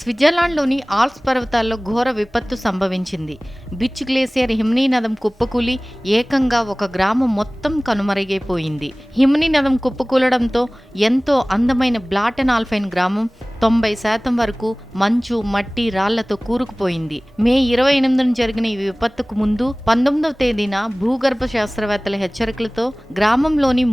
స్విట్జర్లాండ్లోని ఆల్ప్స్ పర్వతాల్లో ఘోర విపత్తు సంభవించింది. బిచ్ గ్లేసియర్ హిమ్నీ నదం కుప్పకూలి ఏకంగా ఒక గ్రామం మొత్తం కనుమరుగైపోయింది. హిమ్నీ నదం కుప్పకూలడంతో ఎంతో అందమైన బ్లాటన్ ఆల్ఫైన్ గ్రామం తొంభై శాతం వరకు మంచు మట్టి రాళ్ళతో కూరుకుపోయింది. మే ఇరవై ఎనిమిదిన జరిగిన ఈ విపత్తుకు ముందు పంతొమ్మిదవ తేదీన భూగర్భ శాస్త్రవేత్తల హెచ్చరికలతో గ్రామంలోని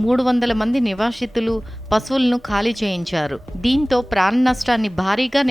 మూడు వందల మంది నివాసితులు పశువులను ఖాళీ చేయించారు. దీంతో ప్రాణ నష్టాన్ని భారీగా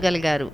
నివారించగలిగారు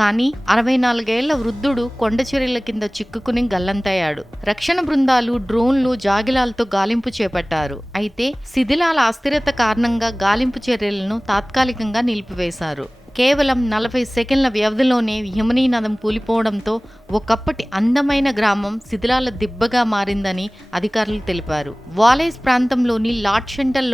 కానీ అరవై నాలుగేళ్ళ వృద్ధుడు కొండచర్యల కింద చిక్కుకుని గల్లంతయ్యాడు. రక్షణ బృందాలు డ్రోన్లు జాగిలాలతో గాలింపు చేపట్టారు. అయితే శిథిలాల అస్థిరత కారణంగా గాలింపు చర్యలను తాత్కాలికంగా నిలిపివేశారు. కేవలం నలభై సెకండ్ల వ్యవధిలోనే హిమనీ నదం కూలిపోవడంతో ఒకప్పటి అందమైన గ్రామం శిథిలాల దిబ్బగా మారిందని అధికారులు తెలిపారు. వాలేస్ ప్రాంతంలోని లాట్షెంటల్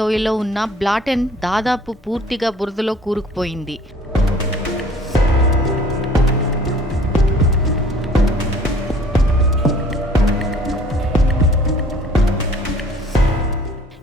లోయలో ఉన్న బ్లాటెన్ దాదాపు పూర్తిగా బురదలో కూరుకుపోయింది.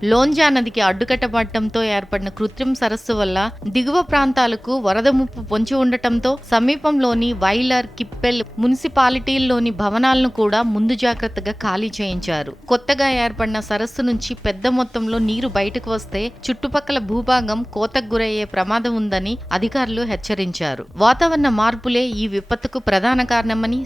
లోంజా నదికి అడ్డుకట్టబడటంతో ఏర్పడిన కృత్రిమ సరస్సు వల్ల దిగువ ప్రాంతాలకు వరద ముప్పు పొంచి ఉండటంతో సమీపంలోని వైలర్ కిప్పెల్ మున్సిపాలిటీల్లోని భవనాలను కూడా ముందు జాగ్రత్తగా ఖాళీ చేయించారు. కొత్తగా ఏర్పడిన సరస్సు నుంచి పెద్ద మొత్తంలో నీరు బయటకు వస్తే చుట్టుపక్కల భూభాగం కోతకు గురయ్యే ప్రమాదం ఉందని అధికారులు హెచ్చరించారు. వాతావరణ మార్పులే ఈ విపత్తుకు ప్రధాన కారణమని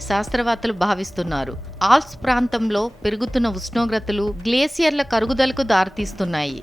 శాస్త్రవేత్తలు భావిస్తున్నారు. ఆల్ప్స్ ప్రాంతంలో పెరుగుతున్న ఉష్ణోగ్రతలు గ్లేసియర్ల కరుగుదలకు దారితీస్తున్నాయి.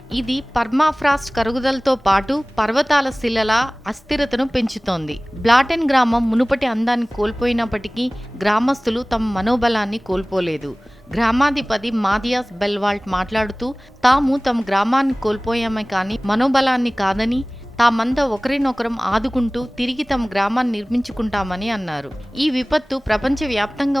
ఇది పర్మాఫ్రాస్ట్ కరుగుదలతో పాటు పర్వతాల శిలల అస్థిరతను పెంచుతోంది. బ్లాటెన్ గ్రామం మునుపటి అందాన్ని కోల్పోయినప్పటికీ గ్రామస్తులు తమ మనోబలాన్ని కోల్పోలేదు. గ్రామాధిపతి మాదియాస్ బెల్వాల్ట్ మాట్లాడుతూ తాము తమ గ్రామాన్ని కోల్పోయామే కానీ మనోబలాన్ని కాదని తామంతా ఒకరినొకరం ఆదుకుంటూ తిరిగి తమ గ్రామాన్ని నిర్మించుకుంటామని అన్నారు. ఈ విపత్తు ప్రపంచవ్యాప్తంగా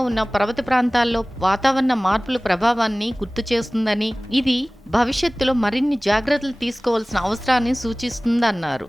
ఉన్న పర్వత ప్రాంతాల్లో వాతావరణ మార్పుల ప్రభావాన్ని గుర్తు చేస్తుందని ఇది భవిష్యత్తులో మరిన్ని జాగ్రత్తలు తీసుకోవాల్సిన అవసరాన్ని సూచిస్తుందన్నారు.